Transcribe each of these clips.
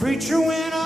Preacher, when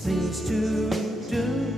things to do.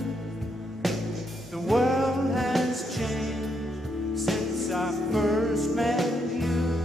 The world has changed since I first met you.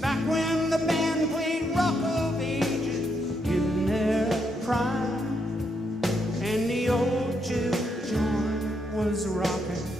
Back when the band played Rock of Ages in their prime, and the old juke joint was rocking.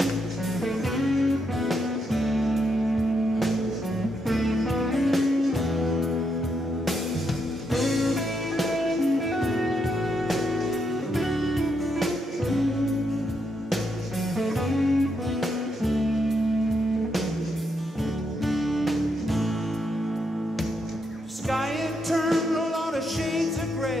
sky had turned a lot of shades of gray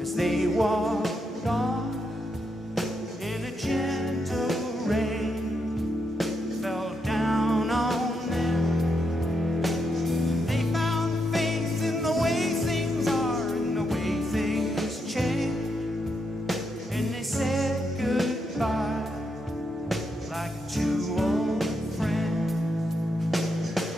as they walked